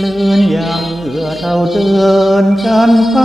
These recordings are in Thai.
เลื่อนยามเมื่อเราเดินกันไป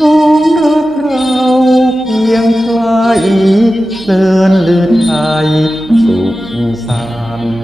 น้องรักเราเพียงใครเดินลื่นไทยสุขสันต์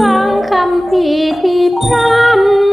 ฟังคำพี่ที่พร่ำ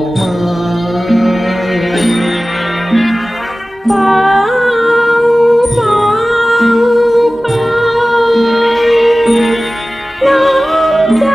กไม้ฟังฟังไปน้ำใจ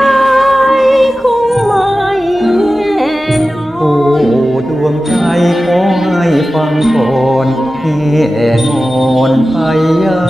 คงไม่แน่นอโอ้น ดวงใจขอให้ฟังก่อนให้แองอนไปใหญ่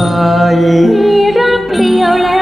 มีรักเดียวแล้ว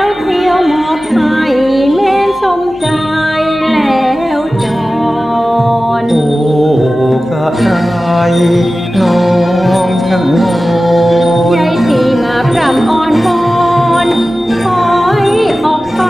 กระไรน้องช่างงอนยายที่มาพรำอ่อนบอนถอยออกไป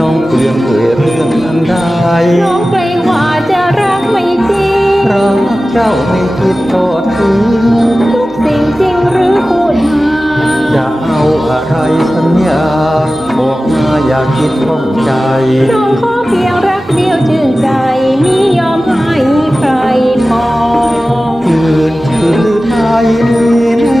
น้องเปลี่ยนเอ่ยเรื่องนั้นได้ น้องเกรงว่าจะรักไม่จริงรักเจ้าไม่คิดทอดทิ้งทุกสิ่งจริงหรือพูดมาจะเอาอะไรสัญญา บอกมาอย่าคิดข้องใจ น้องขอเพียงรักเดียวชื่นใจมิ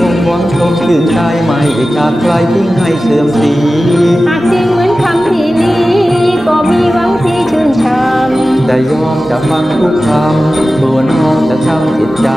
ที่ดงหวังชมคืนใจใหม่จากไกลทิ้งให้เสื่อมสีหากจริงเหมือนคำที่นี้ ก็มีหวังที่ชื่นชมได้ยอมจะฟังทุกคำตัวน้องจะช้ำจิตใจ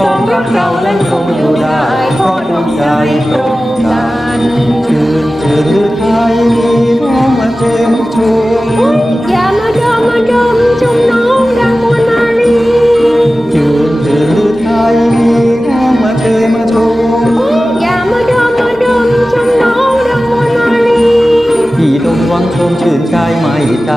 ต้องรักเราและคงอยู่ได้เพราะดวงใจตรงกันคืนคืนลือไทย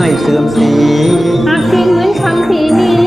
ไกลทิ้งให้เสื่อมสี หากจริงเหมือนคำที่นี้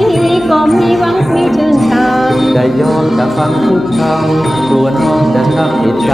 ก็มีหวังที่ชื่นชมได้ยอมจะฟังทุกคำกลัวน้องจะช้ำจิตใจ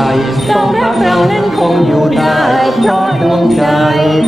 ต้องรักเรานั้นคงอยู่ได้ เพราะดวงใจ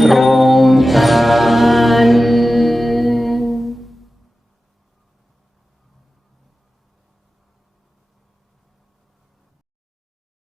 ตรง